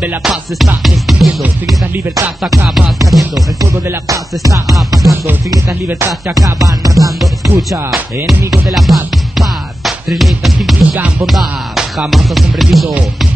de la paz está extinguiendo. Si gritas libertad, te acabas cayendo. El fuego de la paz está apagando. Si gritas libertad, te acaban matando. Escucha, enemigo de la paz, paz. Tres letras que implican bondad. Jamás has comprendido,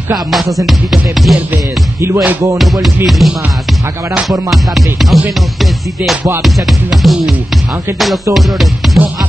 jamás has entendido, te pierdes. Y luego no vuelves mis rimas. Acabarán por matarte, aunque no sé si debo avisar que seas tú. Ángel de los horrores,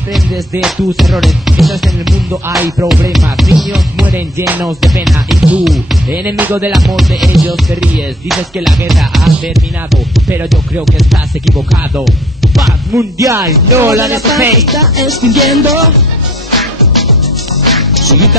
aprendes de tus errores. Mientras en el mundo hay problemas, niños mueren llenos de pena. Y tú, enemigo del amor de ellos, te ríes. Dices que la guerra ha terminado, pero yo creo que estás equivocado. Paz mundial, no la paz necesitas. está extinguiendo.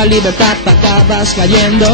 Libertad, te acabas cayendo.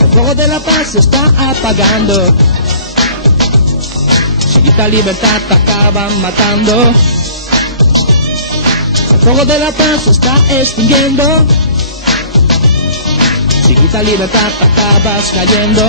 El fuego de la paz se está apagando. Si grita libertad, te acaban matando. Fuego de la paz se está extinguiendo. Si grita libertad, acabas cayendo.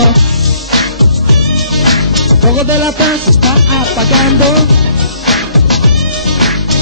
El fuego de la paz se está apagando.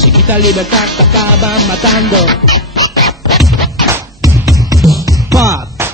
Si quita libertad te acaban matando.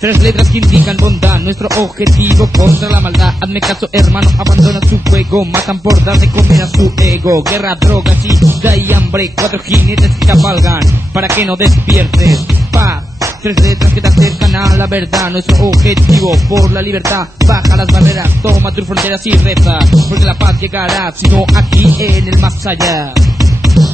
Tres letras que indican bondad, nuestro objetivo contra la maldad. Hazme caso, hermano, abandona su juego. Matan por dar de comer a su ego. Guerra, drogas, sida y hambre. Cuatro jinetes que cabalgan para que no despiertes. Paz. Tres letras que te acercan a la verdad. Nuestro objetivo por la libertad. Baja las barreras, toma tus fronteras y reza. Porque la paz llegará, sino aquí en el más allá.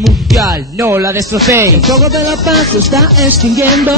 Mundial, no la El destrocéis. fuego de la paz se está extinguiendo.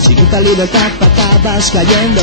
Si quita libertad acabas cayendo.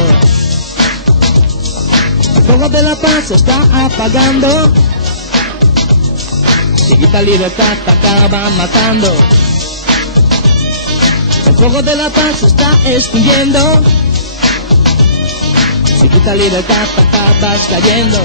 El fuego de la paz se está apagando. Si quita libertad te acaban matando. El fuego de la paz se está extinguiendo. Si quita libertad acabas cayendo.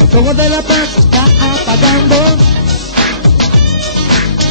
El fuego de la paz está apagando.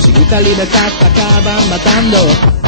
Si grita libertad te acaban matando.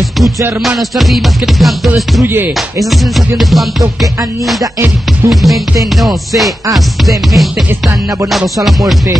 Escucha hermano estas rimas que te canto destruye. Esa sensación de espanto que anida en tu mente. No seas demente, están abonados a la muerte.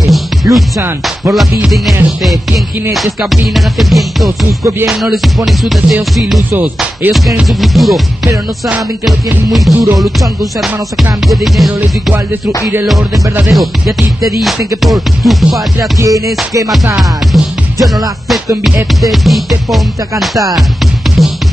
Luchan por la vida inerte. Cien jinetes caminan hacia el viento. Sus gobiernos les imponen sus deseos ilusos. Ellos creen en su futuro, pero no saben que lo tienen muy duro. Luchan con sus hermanos a cambio de dinero. Les igual destruir el orden verdadero. Y a ti te dicen que por tu patria tienes que matar yo no la acepto en billetes y te ponte a cantar.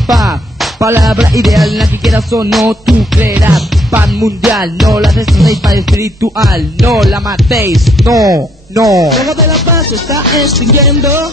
Pa, palabra ideal en la que quieras o no tú creerás. Pan mundial, no la destrocéis para espiritual. No la matéis, no, no. El fuego de la paz se está extinguiendo.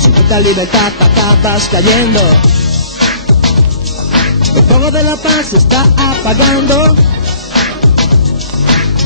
Si quita libertad acabas cayendo. El fuego de la paz se está apagando.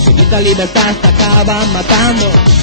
Si quita libertad te acaban matando.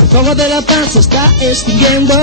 El fuego de la paz se está extinguiendo.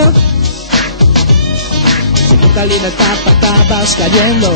Si quita libertad acabas cayendo.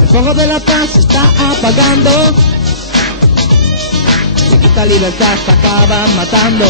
El fuego de la paz se está apagando. Si libertad te acaban matando.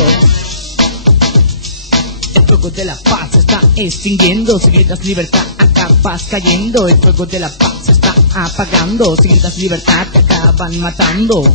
El fuego de la paz se está extinguiendo. Si gritas libertad, acabas cayendo. El fuego de la paz se está apagando. Si gritas libertad, te acaban matando.